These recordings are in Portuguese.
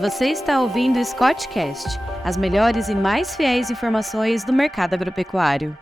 Você está ouvindo o Scottcast, as melhores e mais fiéis informações do mercado agropecuário.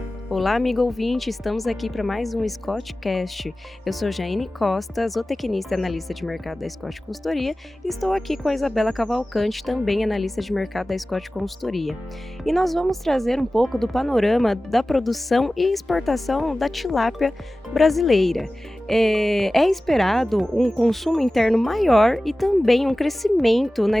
Olá, amigo ouvinte, estamos aqui para mais um Scottcast. Eu sou Jaine Costa, zootecnista e analista de mercado da Scott Consultoria, e estou aqui com a Isabela Cavalcante, também analista de mercado da Scott Consultoria. E nós vamos trazer um pouco do panorama da produção e exportação da tilápia brasileira. É, é, esperado um consumo interno maior e também um crescimento na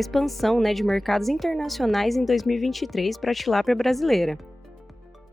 expansão né, de mercados internacionais em 2023 para a tilápia brasileira.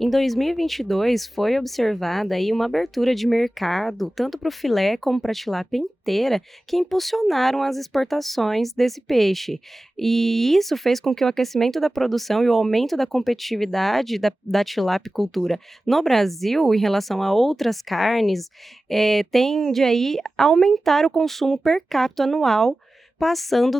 Em 2022 foi observada aí uma abertura de mercado tanto para o filé como para a tilápia inteira que impulsionaram as exportações desse peixe. E isso fez com que o aquecimento da produção e o aumento da competitividade da, da tilapicultura no Brasil em relação a outras carnes é, tende aí a aumentar o consumo per capita anual, passando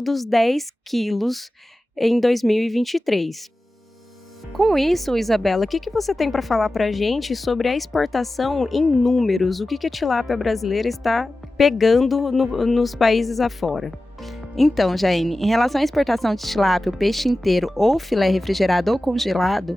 dos 10 quilos em 2023. Com isso, Isabela, o que, que você tem para falar para a gente sobre a exportação em números? O que, que a tilápia brasileira está pegando no, nos países afora? Então, Jaine, em relação à exportação de tilápia, o peixe inteiro ou filé refrigerado ou congelado,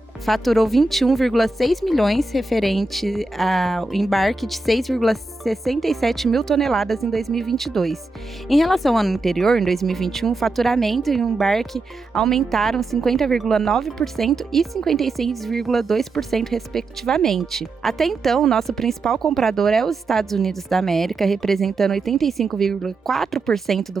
faturou 21,6 milhões referente ao embarque de 6,67 mil toneladas em 2022. Em relação ao ano anterior, em 2021, o faturamento e o embarque aumentaram 50,9% e 56,2% respectivamente. Até então, nosso principal comprador é os Estados Unidos da América, representando 85,4% do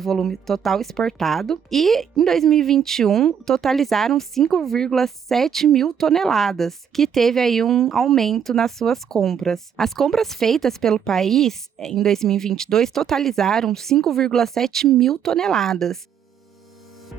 volume total exportado, e em 2021 totalizaram 5,7 mil toneladas toneladas, que teve aí um aumento nas suas compras. As compras feitas pelo país eh, em 2022 totalizaram 5,7 mil toneladas.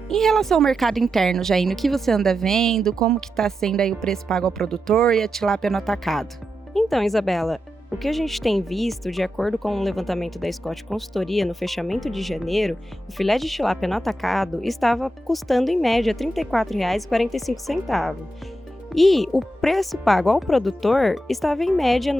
Em relação ao mercado interno, Jaine, o que você anda vendo? Como que está sendo aí o preço pago ao produtor e a tilápia no atacado? Então, Isabela, o que a gente tem visto, de acordo com o um levantamento da Scott Consultoria, no fechamento de janeiro, o filé de tilápia no atacado estava custando em média R$ 34,45. E o preço pago ao produtor estava em média R$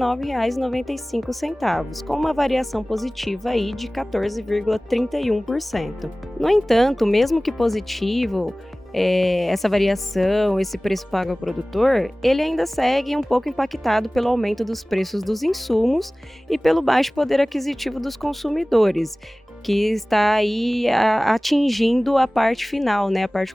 9,95, com uma variação positiva aí de 14,31%. No entanto, mesmo que positivo, é, essa variação, esse preço pago ao produtor, ele ainda segue um pouco impactado pelo aumento dos preços dos insumos e pelo baixo poder aquisitivo dos consumidores, que está aí atingindo a parte final, né, a parte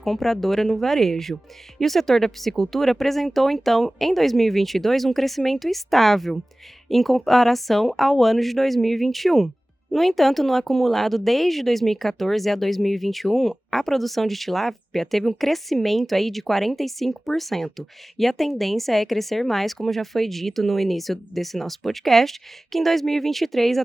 compradora no varejo. E o setor da piscicultura apresentou, então, em 2022, um crescimento estável em comparação ao ano de 2021. No entanto, no acumulado desde 2014 a 2021, a produção de tilápia teve um crescimento aí de 45%. E a tendência é crescer mais, como já foi dito no início desse nosso podcast, que em 2023 a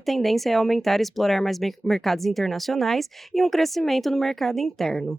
tendência é aumentar e explorar mais mercados internacionais e um crescimento no mercado interno.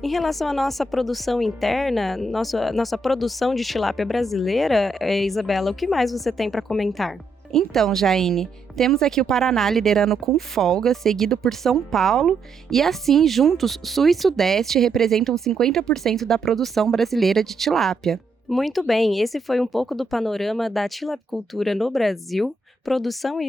Em relação à nossa produção interna, nossa, nossa produção de tilápia brasileira, eh, Isabela, o que mais você tem para comentar? Então, Jaine, temos aqui o Paraná liderando com folga, seguido por São Paulo, e assim, juntos, Sul e Sudeste representam 50% da produção brasileira de tilápia. Muito bem, esse foi um pouco do panorama da tilapicultura no Brasil, produção e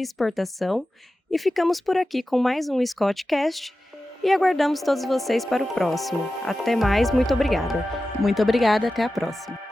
exportação, e ficamos por aqui com mais um Scottcast e aguardamos todos vocês para o próximo. Até mais, muito obrigada. Muito obrigada, até a próxima.